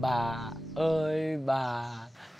Bà ơi bà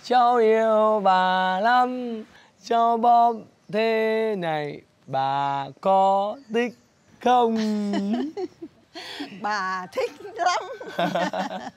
Cháu yêu bà lắm Cháu bóp thế này Bà có thích không? bà thích lắm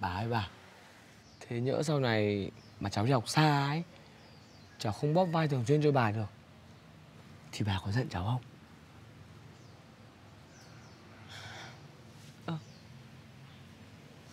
Bà ơi bà Thế nhỡ sau này mà cháu đi học xa ấy Cháu không bóp vai thường xuyên cho bà được Thì bà có giận cháu không?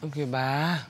Ông kìa bà.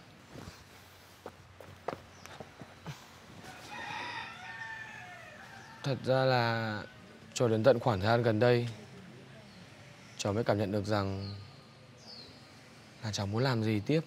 Thật ra là cho đến tận khoảng thời gian gần đây, Cháu mới cảm nhận được rằng Là cháu muốn làm gì tiếp.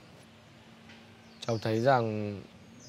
Cháu thấy rằng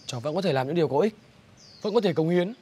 cháu vẫn có thể làm những điều có ích, Vẫn có thể cống hiến,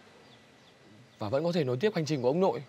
Và vẫn có thể nối tiếp hành trình của ông nội.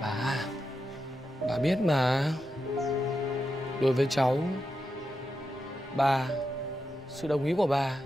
Bà Bà biết mà. Đối với cháu Bà Sự đồng ý của bà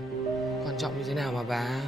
Quan trọng như thế nào mà bà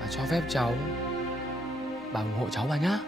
Bà cho phép cháu Bà ủng hộ cháu bà nhá.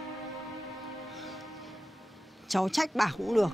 Cháu trách bà cũng được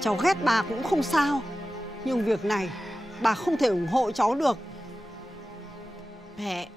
cháu ghét bà cũng không sao. Nhưng việc này bà không thể ủng hộ cháu được. Mẹ,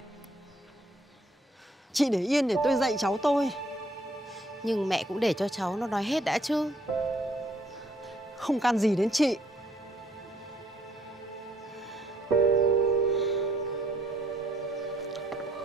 chị để yên để tôi dạy cháu tôi nhưng mẹ cũng để cho cháu nó nói hết đã chứ. không can gì đến chị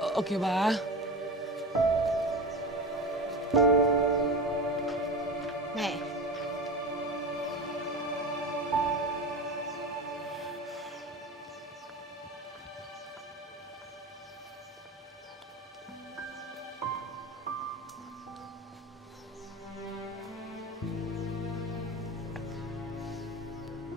Ờ, Ok bà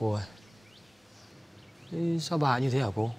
Cô ơi Thế Sao bà như thế hả cô?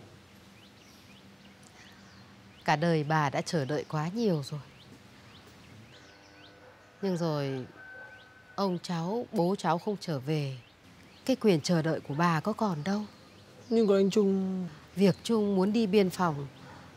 cả đời bà đã chờ đợi quá nhiều rồi. Nhưng rồi ông cháu, bố cháu không trở về. Cái quyền chờ đợi của bà có còn đâu. Nhưng còn anh Trung Việc Trung muốn đi biên phòng,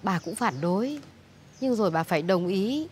bà cũng phản đối. Nhưng rồi bà phải đồng ý,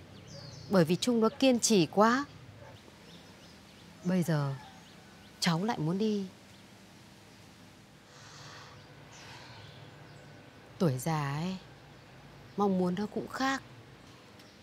bởi vì Trung nó kiên trì quá. Bây giờ, cháu lại muốn đi. Tuổi già ấy, mong muốn nó cũng khác.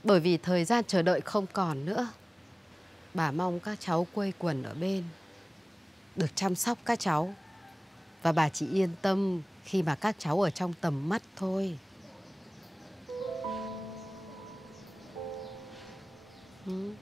Bởi vì thời gian chờ đợi không còn nữa. Bà mong các cháu quây quần ở bên, được chăm sóc các cháu. Và bà chỉ yên tâm khi mà các cháu ở trong tầm mắt thôi. Ừ.